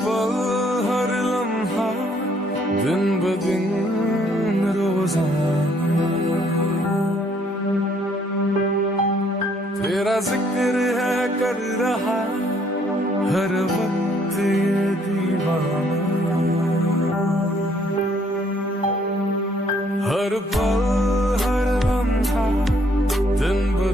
पल, हर लम्हा, दिन ब दिन रोज़ाना तेरा ज़िक्र है कर रहा, हर वक्त ये दीवाना। हर पल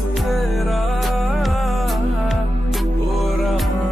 तेरा हो रहा।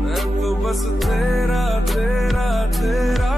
मैं तो बस तेरा तेरा तेरा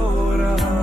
हो रहा।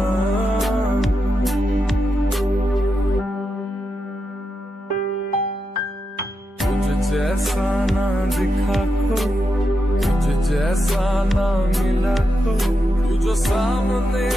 तुझ जैसा ना दिखा तुझ जैसा ना मिला कोई तू जो सामने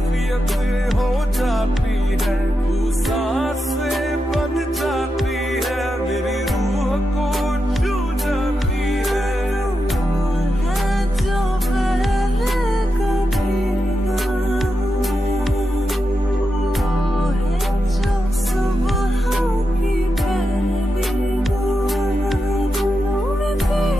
कैफियत हो जाती है। तू सांस बन जाती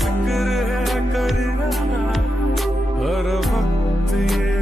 जिक्र है करिया हर वक्त ये